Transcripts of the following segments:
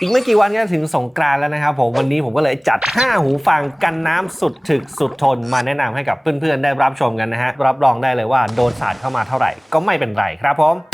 อีกไม่กี่วันก็ถึงสงกรานต์แล้วนะครับผมวันนี้ผมก็เลยจัด 5 หูฟังกันน้ำสุดถึกสุดทนมาแนะนำให้กับเพื่อนๆ ได้รับชมกันนะฮะรับรองได้เลยว่าโดนสาดเข้ามาเท่าไหร่ก็ไม่เป็นไรครับผม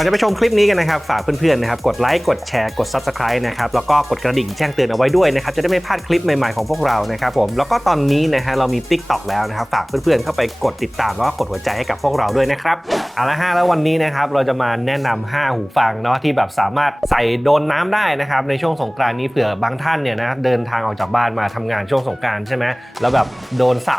อนจะไปชมคลิปนี้กันนะครับ ฝากเพื่อนๆนะครับ กดไลค์ กดแชร์ กด Subscribe นะครับ แล้วก็กดกระดิ่งแจ้งเตือนเอาไว้ด้วยนะครับ จะได้ไม่พลาดคลิปใหม่ๆของพวกเรานะครับผม แล้วก็ตอนนี้นะฮะเรามี Tik t o อกแล้วนะครับ ฝากเพื่อนๆเข้าไปกดติดตามแล้วก็กดหัวใจให้กับพวกเราด้วยนะครับ เอาละฮะแล้ววันนี้นะครับเราจะมาแนะนำ5หูฟังเนาะที่แบบสามารถใส่โดนน้ำได้นะครับในช่วงสงกรานนี้เผื่อบางท่านเนี่ยนะเดินทางออกจากบ้านมาทำงานช่วงสงกรานใช่ไหมแล้วแบบโดนสา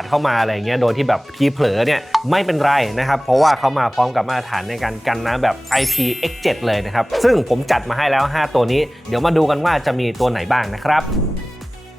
ดเข้ามาอะไรเงี้ยโดยที่แบบทีเผลอเนี่ยไม่เป็นไรนะครับเพราะว่าเขามาพร้อมกับมาตรฐานในการกันน้ำแบบ IPX7 เลยนะครับ ซึ่งผมจัดมาให้แล้ว 5 ตัวนี้ เดี๋ยวมาดูกันว่าจะมีตัวไหนบ้างนะครับ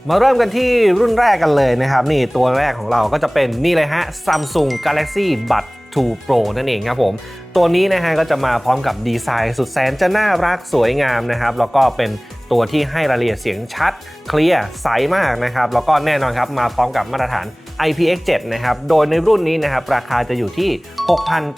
มาเริ่มกันที่รุ่นแรกกันเลยนะครับ นี่ตัวแรกของเราก็จะเป็นนี่เลยฮะ Samsung Galaxy Bud 2 Pro นั่นเองครับผม ตัวนี้นะฮะก็จะมาพร้อมกับดีไซน์สุดแสนจะน่ารักสวยงามนะครับ แล้วก็เป็นตัวที่ให้รายละเอียดเสียงชัด เคลียร์ใสมากนะครับ แล้วก็แน่นอนครับมาพร้อมกับมาตรฐาน IPX7 นะครับ โดยในรุ่นนี้นะครับราคาจะอยู่ที่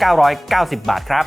6,990 บาทครับ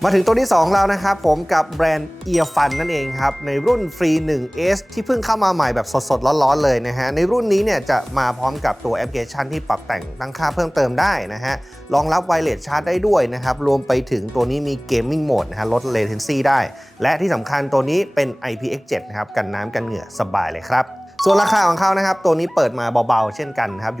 มาถึงตัวที่ 2 แล้วนะครับผมกับแบรนด์ Earfun นั่นเองครับ ในรุ่น Free 1S ที่เพิ่งเข้ามาใหม่แบบสดๆ ร้อนๆ เลยนะฮะ ในรุ่นนี้เนี่ยจะมาพร้อมกับตัวแอปพลิเคชันที่ปรับแต่งตั้งค่าเพิ่มเติมได้นะฮะรองรับไวเลสชาร์จได้ด้วยนะครับ รวมไปถึงตัวนี้มี Gaming Mode นะฮะลด Latency ได้ และที่สำคัญตัวนี้เป็น IPX7 นะครับกันน้ำกันเหงื่อสบายเลยครับส่วนราคาของเขานะครับตัวนี้เปิดมาเบาๆ เช่นกันครับอ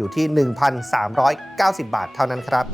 ยู่ที่ 1,390 บาทเท่านั้นครับ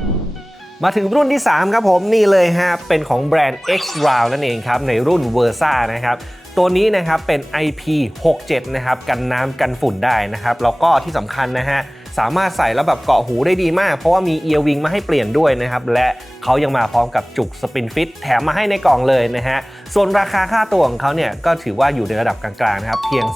มาถึงรุ่นที่ 3 ครับผมนี่เลยฮะ เป็นของแบรนด์ X Round นั่นเองครับ ในรุ่น Versa นะครับ ตัวนี้นะครับเป็น IP67 นะครับ กันน้ำกันฝุ่นได้นะครับ แล้วก็ที่สำคัญนะฮะสามารถใส่แล้วแบบเกาะหูได้ดีมาก เพราะว่ามีเอียร์วิงมาให้เปลี่ยนด้วยนะครับ และเขายังมาพร้อมกับจุกสปินฟิตแถมมาให้ในกล่องเลยนะฮะ ส่วนราคาค่าตัวของเขาเนี่ยก็ถือว่าอยู่ในระดับกลางๆนะครับเพียง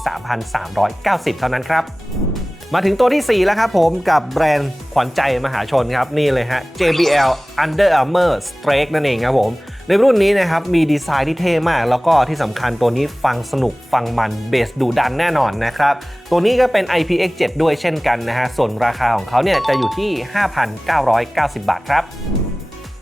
3,390 เท่านั้นครับ มาถึงตัวที่ 4 แล้วครับผมกับแบรนด์ขวัญใจมหาชนครับ นี่เลยฮะ JBL Under Armour Strike นั่นเองครับผม ในรุ่นนี้นะครับ มีดีไซน์ที่เท่มาก แล้วก็ที่สำคัญตัวนี้ฟังสนุกฟังมันเบสดูดันแน่นอนนะครับ ตัวนี้ก็เป็น IPX7 ด้วยเช่นกันนะฮะ ส่วนราคาของเขาเนี่ยจะอยู่ที่ 5,990 บาทครับ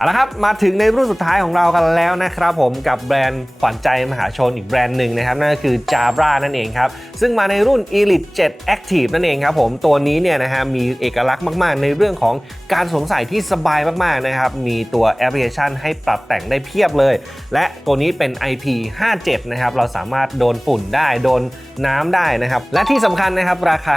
เอาละครับ มาถึงในรุ่นสุดท้ายของเรากันแล้วนะครับผมกับแบรนด์ขวัญใจมหาชนอีกแบรนด์หนึ่งนะครับ นั่นก็คือ Jabra นั่นเองครับ ซึ่งมาในรุ่น Elite 7 Active นั่นเองครับผมตัวนี้เนี่ยนะฮะมีเอกลักษณ์มากๆ ในเรื่องของการสวมใส่ที่สบายมากๆนะครับ มีตัวแอปพลิเคชันให้ปรับแต่งได้เพียบเลย และตัวนี้เป็น IP57 นะครับเราสามารถโดนฝุ่นได้โดนน้ำได้นะครับ และที่สำคัญนะครับราคา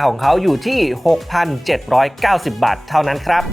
ของเขาอยู่ที่ 6,790 บาท เท่านั้นครับ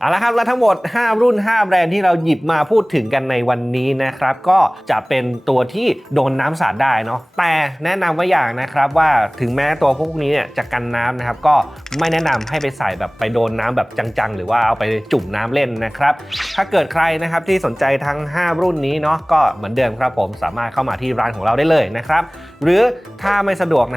เอาละครับและทั้งหมด 5 รุ่น 5 แบรนด์ที่เราหยิบมาพูดถึงกันในวันนี้นะครับ ก็จะเป็นตัวที่โดนน้ำสาดได้เนาะแต่แนะนำไว้อย่างนะครับว่าถึงแม้ตัวพวกนี้เนี่ยจะกันน้ำนะครับ ก็ไม่แนะนำให้ไปใส่แบบไปโดนน้ำแบบจังๆ หรือว่าเอาไปจุ่มน้ำเล่นนะครับ ถ้าเกิดใครนะครับที่สนใจทั้ง 5 รุ่นนี้เนาะก็เหมือนเดิมครับผมสามารถเข้ามาที่ร้านของเราได้เลยนะครับ หรือถ้าไม่สะดวกน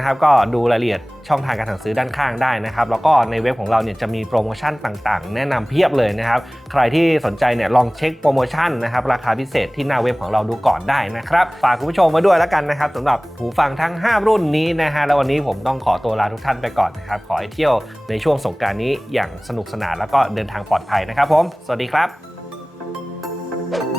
ะครับก็ดูรายละเอียดช่องทางการสั่งซื้อด้านข้างได้นะครับแล้วก็ในเว็บของเราเนี่ยจะมีโปรโมชั่นต่างๆ แนะนำเพียบเลยนะครับใครที่สนใจเนี่ยลองเช็คโปรโมชั่นนะครับราคาพิเศษที่หน้าเว็บของเราดูก่อนได้นะครับฝากคุณผู้ชมไว้ด้วยแล้วกันนะครับสำหรับหูฟังทั้ง 5 รุ่นนี้นะฮะแล้ววันนี้ผมต้องขอตัวลาทุกท่านไปก่อนนะครับขอให้เที่ยวในช่วงสงกรารนี้อย่างสนุกสนานแล้วก็เดินทางปลอดภัยนะครับผมสวัสดีครับ